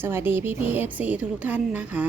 สวัสดีพี่พี่เอฟซีทุกทุกท่านนะคะ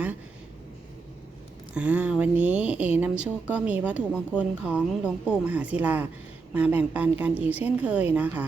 วันนี้เอนำโชคก็มีวัตถุมงคลของหลวงปู่มหาศิลา มาแบ่งปันกันอีกเช่นเคยนะคะ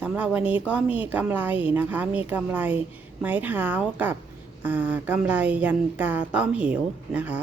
สำหรับวันนี้ก็มีกำไรนะคะ มีกำไรไม้เท้ากับกำไรยันกาต้อมเหวนะคะ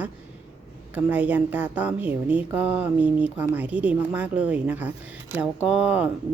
กำไรยันกาต้อมเหวนี่ก็มีมีความหมายที่ดีมากๆเลยนะคะ แล้วก็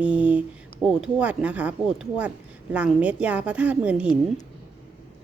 มีปู่ทวดนะคะ ปู่ทวดหลังเม็ดยาพระธาตุหมื่นหิน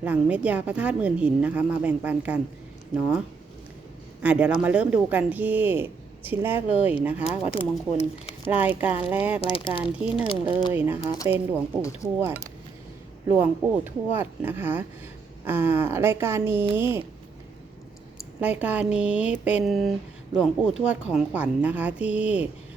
หลังเม็ดยาพระธาตุหมื่นหินนะคะ มาแบ่งปันกันเนาะอะเดี๋ยวเรามาเริ่มดูกันที่ชิ้นแรกเลยนะคะ วัตถุมงคลรายการแรกรายการที่หนึ่งเลยนะคะ เป็นหลวงปู่ทวด หลวงปู่ทวดนะคะอ่ารายการนี้ รายการนี้เป็นหลวงปู่ทวดของขวัญนนะคะที่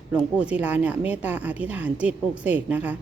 หลวงปู่ศิลาเนี่ยเมตตาอธิษฐานจิตปลูกเสกนะคะ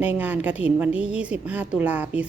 ในงานกระถินวันที่ 25 ตุลาปี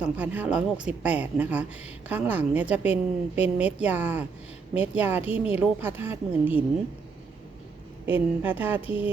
2568 นะคะ ข้างหลังเนี่ยจะเป็นเป็นเม็ดยา เม็ดยาที่มีรูปพระธาตุหมื่นหิน เป็นพระธาตุที่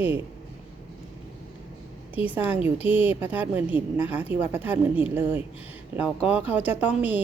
ที่สร้างอยู่ที่พระธาตุหมื่นหินนะคะ ที่วัดพระธาตุหมื่นหินเลย แล้วก็เขาจะต้องมี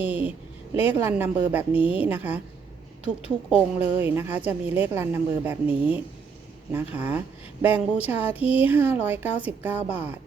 เลขรันนัมเบอร์แบบนี้นะคะ ทุกๆองค์เลยนะคะ จะมีเลขรันนัมเบอร์แบบนี้นะคะ แบ่งบูชาที่ 599 บาท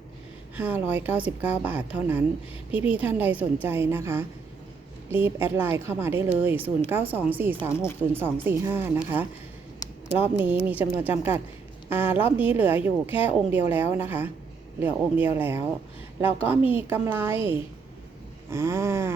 599 บาทเท่านั้น พี่ๆท่านใดสนใจนะคะ รีบแอดไลน์เข้ามาได้เลย 0924360245 นะคะ รอบนี้มีจำนวนจำกัดอ่ารอบนี้เหลืออยู่แค่องค์เดียวแล้วนะคะ เหลือองค์เดียวแล้วแล้วก็มีกำไรอ่า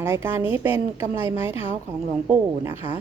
รายการนี้เป็นกำไรไม้เท้าของหลวงปู่นะคะ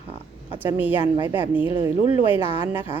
ค่ะก็จะมียันไว้แบบนี้เลยรุ่นรวยล้านนะคะ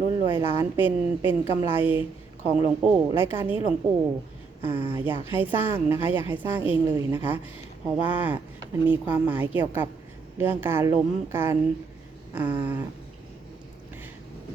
รุ่นรวยล้านเป็นเป็นกำไร ของหลวงปู่รายการนี้หลวงปู่ออยากให้สร้างนะคะ อยากให้สร้างเองเลยนะคะ เพราะว่ามันมีความหมายเกี่ยวกับเรื่องการล้มการ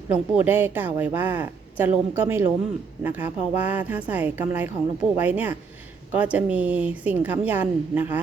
หลวงปู่ได้กล่าวไว้ว่าจะล้มก็ไม่ล้มนะคะ เพราะว่าถ้าใส่กำไรของหลวงปู่ไว้เนี่ยก็จะมีสิ่งค้ำยันนะคะ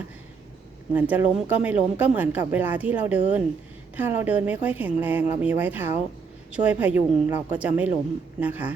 เหมือนจะล้มก็ไม่ล้มก็เหมือนกับเวลาที่เราเดิน ถ้าเราเดินไม่ค่อยแข็งแรง เรามีไว้เท้า ช่วยพยุงเราก็จะไม่ล้มนะคะ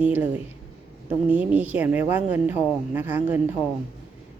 นี่เลย ตรงนี้มีเขียนไว้ว่าเงินทองนะคะ เงินทอง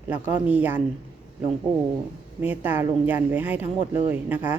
แล้วก็มียันหลวงปู่เมตตาลงยันไว้ให้ทั้งหมดเลยนะคะ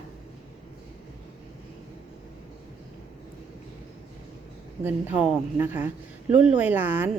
เงินทองนะคะ รุ่นรวยล้าน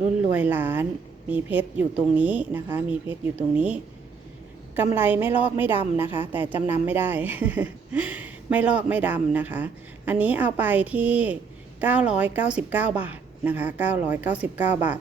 รุ่นรวยล้าน มีเพชรอยู่ตรงนี้นะคะ มีเพชรอยู่ตรงนี้กำไรไม่ลอกไม่ดำนะคะ แต่จำนำไม่ได้ ไม่ลอกไม่ดำนะคะ อันนี้เอาไปที่ 999 บาทนะคะ 999 บาท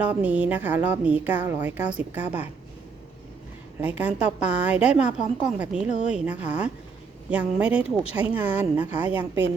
รอบนี้นะคะ รอบนี้ 999 บาท รายการต่อไปได้มาพร้อมกล่องแบบนี้เลยนะคะ ยังไม่ได้ถูกใช้งานนะคะ ยังเป็น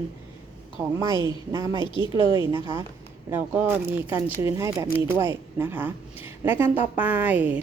ของใหม่หน้าใหม่กิ๊กเลยนะคะแล้วก็มีกันชื้นให้แบบนี้ด้วยนะคะ รายการต่อไป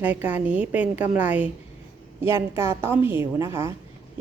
รายการนี้เป็นกำไรยันกาต้อมเหวนะคะ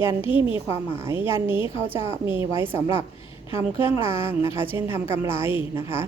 ยันที่มีความหมาย ยันนี้เขาจะมีไว้สำหรับทำเครื่องรางนะคะ เช่นทำกำไรนะคะ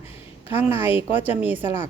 ข้างในก็จะมีสลัก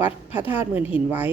วัดพระธาตุหมื่นหินไว้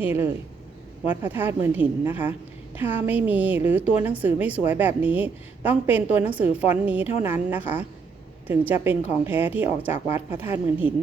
นี่เลย วัดพระธาตุหมื่นหินนะคะ ถ้าไม่มีหรือตัวหนังสือไม่สวยแบบนี้ ต้องเป็นตัวหนังสือฟอนต์นี้เท่านั้นนะคะ ถึงจะเป็นของแท้ที่ออกจากวัดพระธาตุหมื่นหิน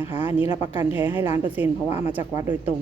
นะคะอันนี้รับประกันแท้ให้ล้านเปอร์เซ็นต์เพราะว่ามาจากวัดโดยตรง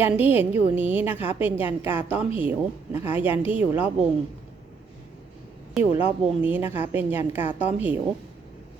ยันที่เห็นอยู่นี้นะคะ เป็นยันกาต้อมเหวนะคะ ยันที่อยู่รอบวง ที่อยู่รอบวงนี้นะคะ เป็นยันกาต้อมเหว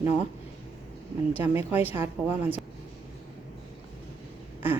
เนาะมันจะไม่ค่อยชัด เพราะว่ามันอะ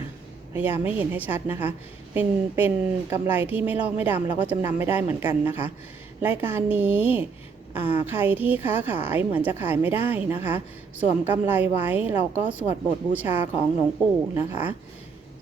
พยายามไม่เห็นให้ชัดนะคะ เป็นเป็นกำไรที่ไม่ลอกไม่ดำแล้วก็จำนำไม่ได้เหมือนกันนะคะ รายการนี้ใครที่ค้าขายเหมือนจะขายไม่ได้นะคะ สวมกำไรไว้เราก็สวดบทบูชาของหลวงปู่นะคะ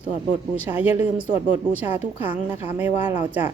สวดบทบูชาอย่าลืมสวดบทบูชาทุกครั้งนะคะ ไม่ว่าเราจะ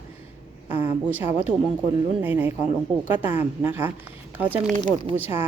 าบูชาวัตถุมงคลรุ่นไหน ๆ ของหลวงปู่ก็ตามนะคะ เขาจะมีบทบูชา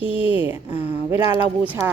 ที่เวลาเราบูชา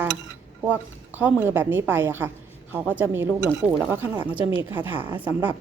พวกข้อมือแบบนี้ไปอะค่ะ เขาก็จะมีรูปหลวงปู่แล้วก็ข้างหลังก็จะมีคาถาสำหรับ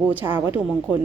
บูชาวัตถุมงคล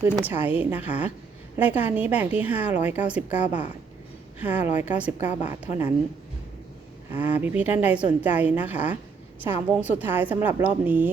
ขึ้นใช้นะคะ รายการนี้แบ่งที่ 599 บาท 599 บาทเท่านั้นอ่พี่ๆท่านใดสนใจนะคะ สามวงสุดท้ายสำหรับรอบนี้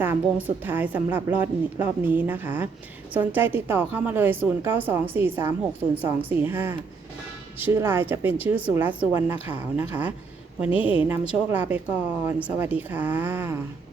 สามวงสุดท้ายสำหรับรอบนี้รอบนี้นะคะ สนใจติดต่อเข้ามาเลย 0924360245 ชื่อลายจะเป็นชื่อสุรัตน์สุวรรณขาวนะคะ วันนี้เอ๋นำโชคลาไปก่อน สวัสดีค่ะ